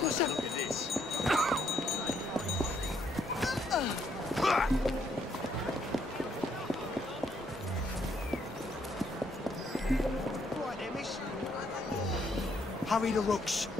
What's up with this? Hurry the rooks.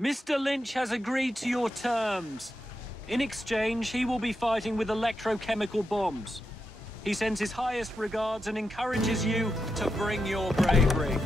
Mr. Lynch has agreed to your terms. In exchange, he will be fighting with electrochemical bombs. He sends his highest regards and encourages you to bring your bravery.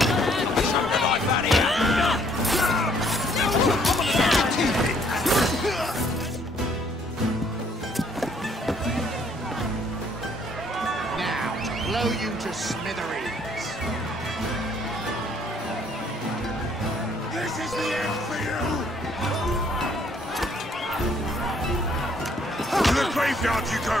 The you go!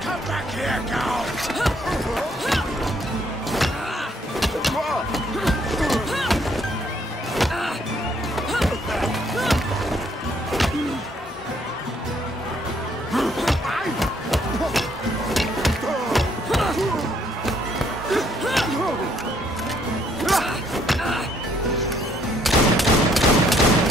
Come back here, girl!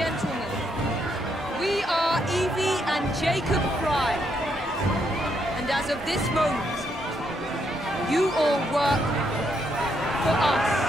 Gentlemen, we are Evie and Jacob Frye. And as of this moment, you all work for us.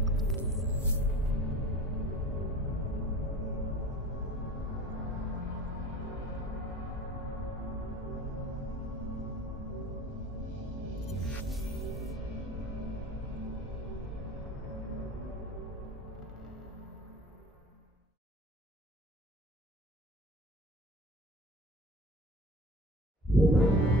Irish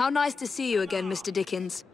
How nice to see you again, Mr. Dickens.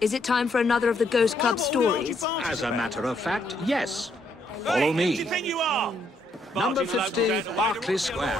Is it time for another of the Ghost Club stories? As a matter of fact, yes. Follow Who do you me. think you are? Number 50, gentleman, Berkeley Square.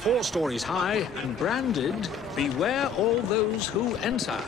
Four stories high and branded, Beware all those who enter.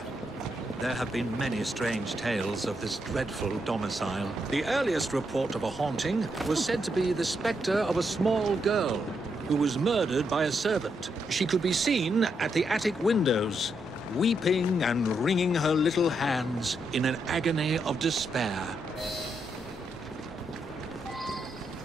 There have been many strange tales of this dreadful domicile. The earliest report of a haunting was said to be the spectre of a small girl who was murdered by a servant. She could be seen at the attic windows, weeping and wringing her little hands in an agony of despair.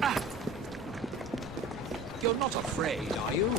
Ah! You're not afraid, are you?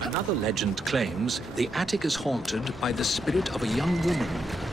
Another legend claims the attic is haunted by the spirit of a young woman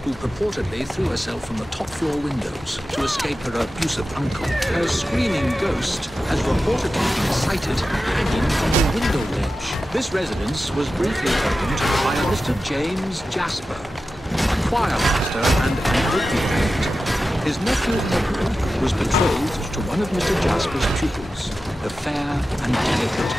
who purportedly threw herself from the top floor windows to escape her abusive uncle. Her screaming ghost has reportedly been sighted hanging from the window ledge. This residence was briefly opened by a Mr. James Jasper, a choir master and an addict. His nephew Edward was betrothed to one of Mr. Jasper's pupils, the fair and delicate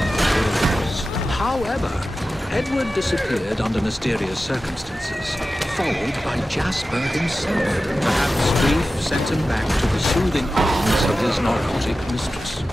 Rose. However, Edward disappeared under mysterious circumstances, followed by Jasper himself. Perhaps grief sent him back to the soothing arms of his narcotic mistress.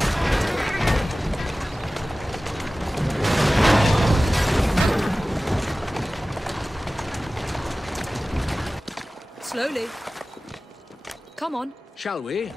Slowly. Come on. Shall we?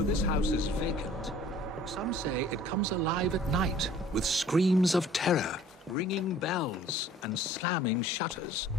Though this house is vacant, some say it comes alive at night with screams of terror, ringing bells, and slamming shutters.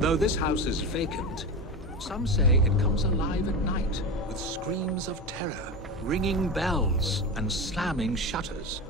Though this house is vacant, some say it comes alive at night with screams of terror, ringing bells, and slamming shutters.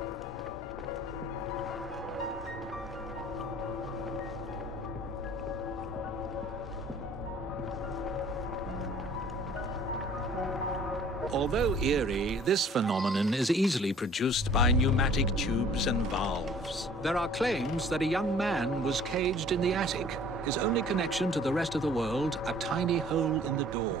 This phenomenon is easily produced by pneumatic tubes and valves. There are claims that a young man was caged in the attic, his only connection to the rest of the world a tiny hole in the door.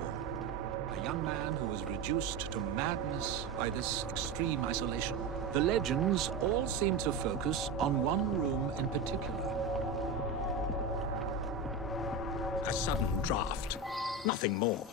A young man who was reduced to madness by this extreme isolation. The legends all seem to focus on one room in particular. A sudden draft, nothing more.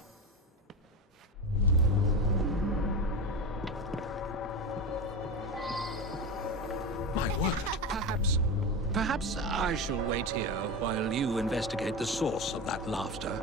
Perhaps I shall wait here while you investigate the source of that laughter,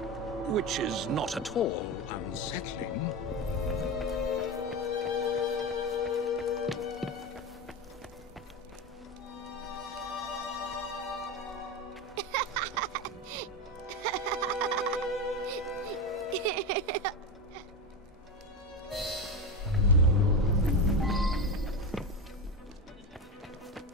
which is not at all unsettling.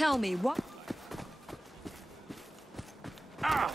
Tell me, what... I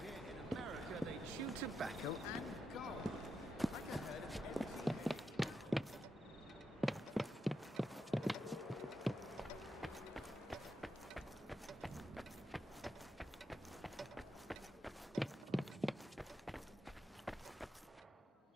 hear in America they chew tobacco and gold. Like I heard of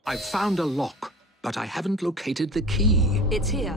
I've found a lock, but I haven't located the key. It's here.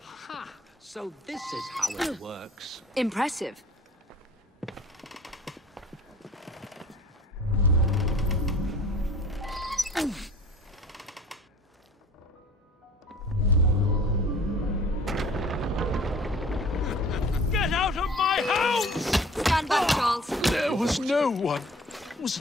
Ha! So this is how it works. Impressive.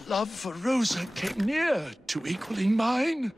Love for Rosa came near to equaling mine.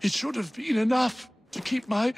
It should have been enough to keep my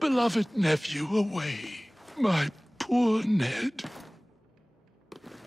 beloved nephew away. My poor Ned.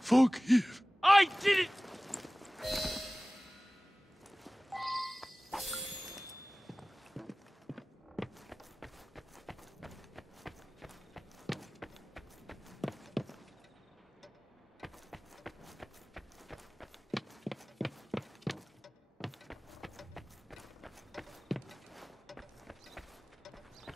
Forgive. I did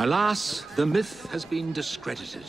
Alas, the myth has been discredited.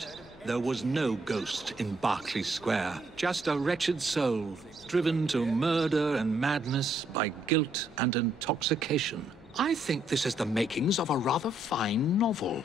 There was no ghost in Berkeley Square, just a wretched soul, driven to murder and madness by guilt and intoxication. I think this is the makings of a rather fine novel.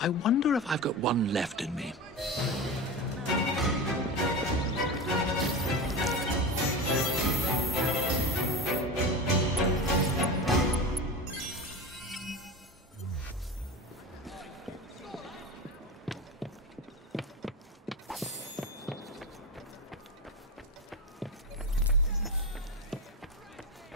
I wonder if I've got one left in me.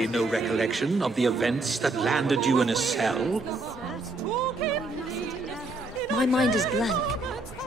you no recollection of the events that landed you in a cell? My mind is blank,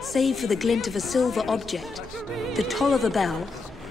save for the glint of a silver object, the toll of a bell,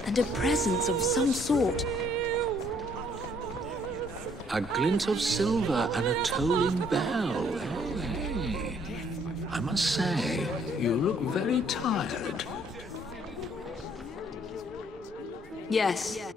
and a presence of some sort. A glint of silver and a tolling bell. Oh, hey. I must say, you look very tired. Yes.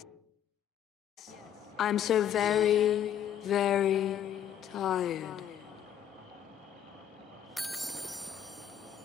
I'm so very, very tired.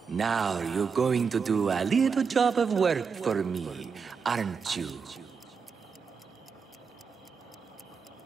Now you're going to do a little job of work for me, aren't you?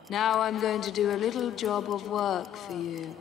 Now I'm going to do a little job of work for you.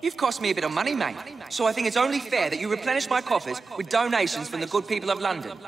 You've cost me a bit of money, mate. So I think it's only fair that you replenish my coffers with donations from the good people of London.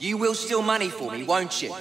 You will steal money for me, won't you?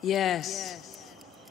Yes.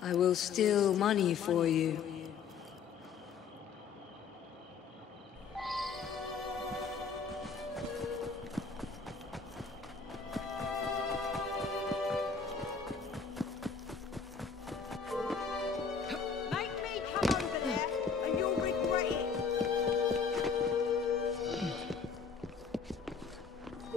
I will steal money for you.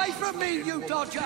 Away from me, you dodger!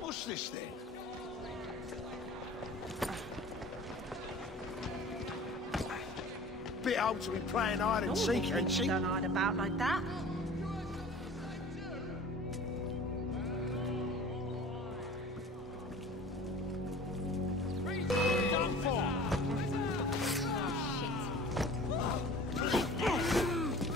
What's this then? Bit old to be playing hide and seek, ain't she? Don't hide about like that.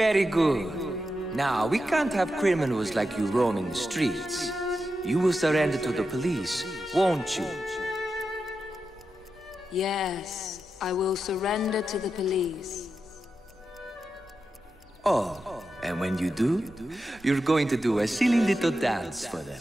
Very good. Now, we can't have criminals like you roaming the streets. You will surrender to the police, won't you? Yes, I will surrender to the police. Oh, and when you do, you're going to do a silly little dance for them.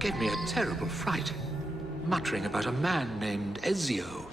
Gave me a terrible fright. Muttering about a man named Ezio.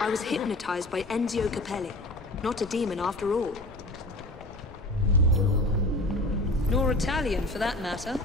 I was hypnotized by Enzio Capelli. Not a demon after all. Nor Italian, for that matter.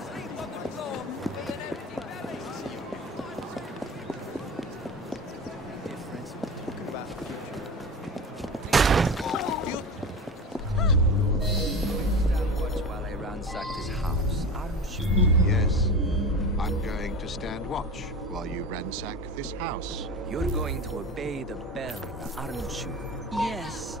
Ransack this house. You're going to obey the bell, aren't you? Yes.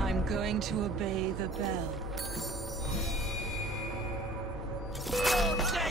I'm going to obey the bell.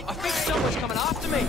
I think someone's coming after me!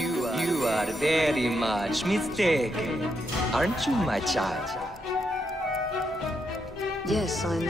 You are, you are very much mistaken, aren't you, my child? Yes, I'm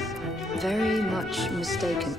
very much mistaken.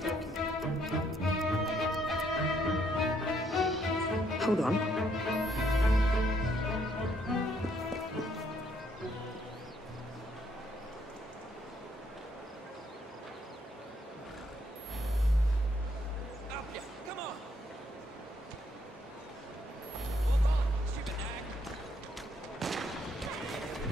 Hold on.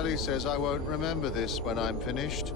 Mr. Says I won't remember this when I'm finished.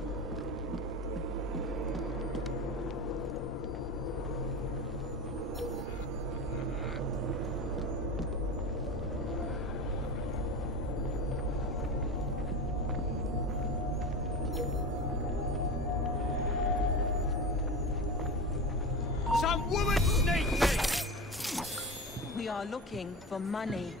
Are looking for money.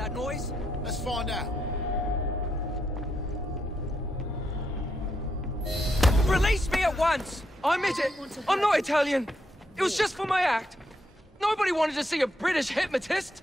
That noise? Let's find out. Release me at once! I admit it. I'm not Italian. It was just for my act. Nobody wanted to see a British hypnotist.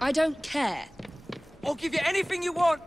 I don't care. I'll give you anything you want.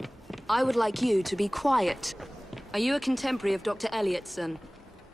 I would like you to be quiet. Are you a contemporary of Dr. Elliotson?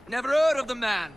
Never heard of the man.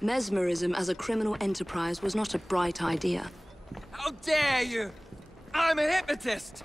Mesmerism as a criminal enterprise was not a bright idea. How dare you! I'm a hypnotist!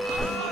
Ah!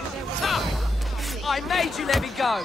I made you let me go!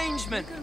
Arrangement?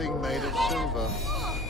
Anything made of silver.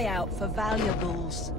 Eye out for valuables.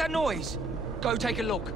That noise? Go take a look.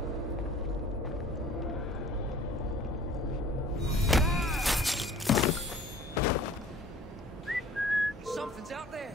Something's out there.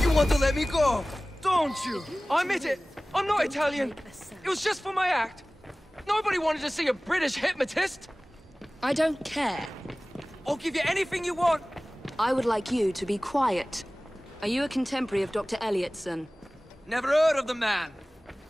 You want to let me go, don't you? I admit it. I'm not Italian. It was just for my act. Nobody wanted to see a British hypnotist. I don't care. I'll give you anything you want. I would like you to be quiet. Are you a contemporary of Dr. Elliotson? Never heard of the man.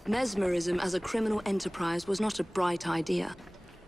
Mesmerism as a criminal enterprise was not a bright idea.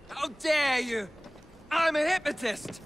How dare you? I'm a hypnotist.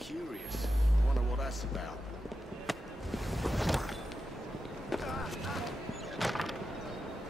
Curious. Wonder what that's about.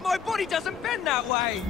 My body doesn't bend that way.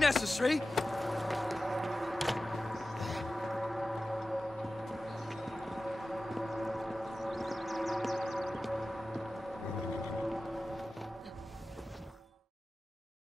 Necessary?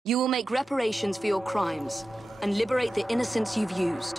You will make reparations for your crimes and liberate the innocents you've used.